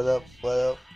What up? What up?